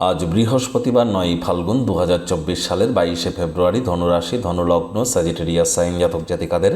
আজ বৃহস্পতিবার নয় ফাল্গুন দু হাজার চব্বিশ সালের বাইশে ফেব্রুয়ারি ধনুরাশি, ধনুলগ্ন স্যাজিটেরিয়াস সাইন জাতক জাতিকাদের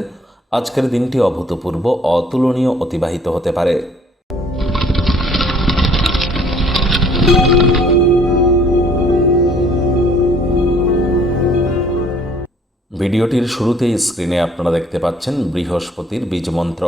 আজকের দিনটি অভূতপূর্ব, অতুলনীয়, অতিবাহিত হতে পারে। ভিডিওটির শুরুতেই স্ক্রিনে আপনারা দেখতে পাচ্ছেন বৃহস্পতির বীজমন্ত্র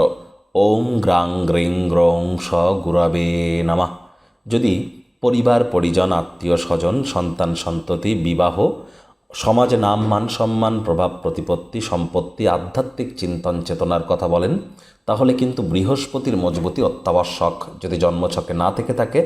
ওম গ্রাং গ্রিং গ্রং স গুরাবে নামা। যদি পরিবার, পরিজন, আত্মীয়, স্বজন, সন্তান, সন্ততি, বিবাহ, সমাজে, নাম, মান, সম্মান, প্রভাব, প্রতিপত্তি, সম্পত্তি, আধ্যাত্মিক চিন্তন, চেতনার কথা বলেন, তাহলে কিন্তু বৃহস্পতির মজবুতি অত্যাবশ্যক। যদি জন্মছকে না থেকে থাকে,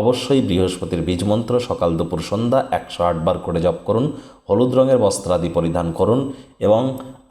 অবশ্যই বৃহস্পতির বীজমন্ত্র সকাল দুপুর সন্ধ্যা একশো আটবার করে জপ করুন, হলুদ রঙের বস্ত্রাদি পরিধান করুন এবং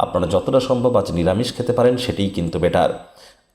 আপনারা যতটা সম্ভব আজ নিরামিষ খেতে পারেন, সেটিই কিন্তু বেটার।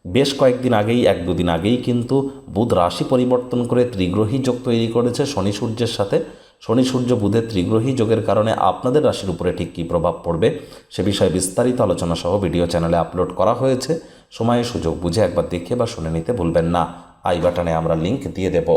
বেশ কয়েকদিন আগেই, এক দুদিন আগেই কিন্তু বুধ রাশি পরিবর্তন করে ত্রিগ্রহী যোগ তৈরি করেছে শনি সূর্যের সাথে। শনি সূর্য বুধের ত্রিগ্রহী যোগের কারণে আপনাদের রাশির উপরে ঠিক কী প্রভাব পড়বে সে বিষয়ে বিস্তারিত আলোচনা সহ ভিডিও চ্যানেলে আপলোড করা হয়েছে। সময়ে সুযোগ বুঝে একবার দেখে বা শুনে নিতে ভুলবেন না। আই বাটনে আমরা লিংক দিয়ে দেব।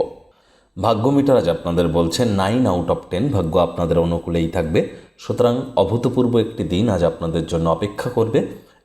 ভাগ্য মিটার আজ আপনাদের বলছে নাইন আউট অফ টেন, ভাগ্য আপনাদের অনুকূলেই থাকবে। সুতরাং অভূতপূর্ব একটি দিন আজ আপনাদের জন্য অপেক্ষা করবে।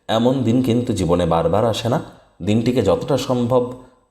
এমন দিন কিন্তু জীবনে বারবার আসে না। দিনটিকে যতটা সম্ভব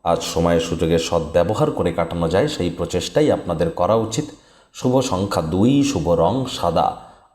আজ সময়ের সুযোগের সদ্ব্যবহার করে কাটানো যায়, সেই প্রচেষ্টাই আপনাদের করা উচিত। শুভ সংখ্যা দুই, শুভ রং সাদা।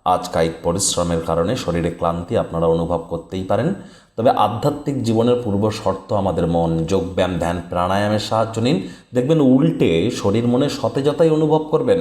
আজ কায়িক পরিশ্রমের কারণে শরীরে ক্লান্তি আপনারা অনুভব করতেই পারেন। তবে আধ্যাত্মিক জীবনের পূর্ব শর্ত আমাদের মন যোগব্যায়াম ধ্যান, প্রাণায়ামের সাহায্য নিন। দেখবেন উল্টে শরীর মনে সতেজতাই অনুভব করবেন।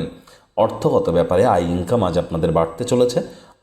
অর্থগত ব্যাপারে আয় ইনকাম আজ আপনাদের বাড়তে চলেছে।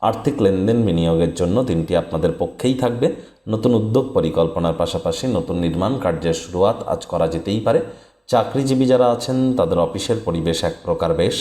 আর্থিক লেনদেন বিনিয়োগের জন্য দিনটি আপনাদের পক্ষেই থাকবে। নতুন উদ্যোগ পরিকল্পনার পাশাপাশি নতুন নির্মাণ কার্যের শুরুয়াত আজ করা যেতেই পারে। চাকরিজীবী যারা আছেন, তাদের অফিসের পরিবেশ এক প্রকার বেশ।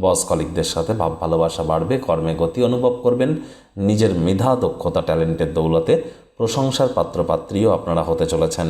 বস কলিকদের সাথে ভাব ভালোবাসা বাড়বে, কর্মে গতি অনুভব করবেন। নিজের মেধা, দক্ষতা, ট্যালেন্টের দৌলতে প্রশংসার পাত্রপাত্রীও আপনারা হতে চলেছেন।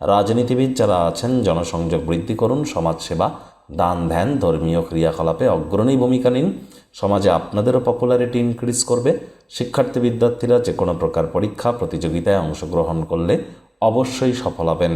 রাজনীতিবিদ যারা আছেন, জনসংযোগ বৃদ্ধি করুন, সমাজসেবা, দান, ধ্যান, ধর্মীয় ক্রিয়াকলাপে অগ্রণী ভূমিকা নিন। সমাজে আপনাদেরও পপুলারিটি ইনক্রিজ করবে শিক্ষার্থী বিদ্যার্থীরা যে কোনো প্রকার পরীক্ষা, প্রতিযোগিতায় অংশগ্রহণ করলে অবশ্যই সফল হবেন।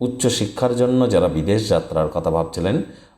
উচ্চশিক্ষার জন্য যারা বিদেশ যাত্রার কথা ভাবছিলেন,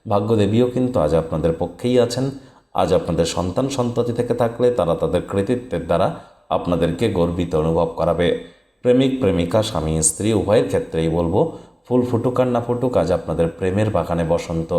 ভাগ্যদেবীও কিন্তু আজ আপনাদের পক্ষেই আছেন। আজ আপনাদের সন্তান সন্ততি থেকে থাকলে তারা তাদের কৃতিত্বের দ্বারা আপনাদেরকে গর্বিত অনুভব করাবে। প্রেমিক, প্রেমিকা, স্বামী, স্ত্রী, উভয়ের ক্ষেত্রেই বলব, ফুল ফুটুক আর না ফুটুক, আজ আপনাদের প্রেমের বাগানে বসন্ত।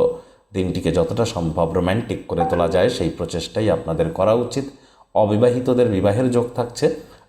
দিনটিকে যতটা সম্ভব রোম্যান্টিক করে তোলা যায়, সেই প্রচেষ্টাই আপনাদের করা উচিত। অবিবাহিতদের বিবাহের যোগ থাকছে।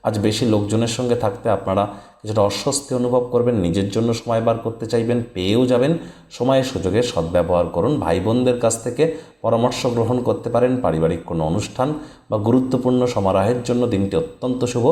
আজ বেশি লোকজনের সঙ্গে থাকতে আপনারা কিছুটা অস্বস্তি অনুভব করবেন, নিজের জন্য সময় বার করতে চাইবেন, পেয়েও যাবেন। সময়ের সুযোগে সদ্ব্যবহার করুন ভাই বোনদের কাছ থেকে পরামর্শ গ্রহণ করতে পারেন, পারিবারিক কোনো অনুষ্ঠান বা গুরুত্বপূর্ণ সমারোহের জন্য দিনটি অত্যন্ত শুভ।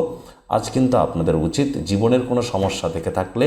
আজ কিন্তু আপনাদের উচিত জীবনের কোনো সমস্যা থেকে থাকলে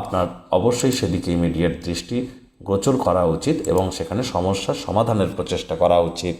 আপনার অবশ্যই সেদিকে ইমিডিয়েট দৃষ্টি গোচর করা উচিত এবং সেখানে সমস্যার সমাধানের প্রচেষ্টা করা উচিত।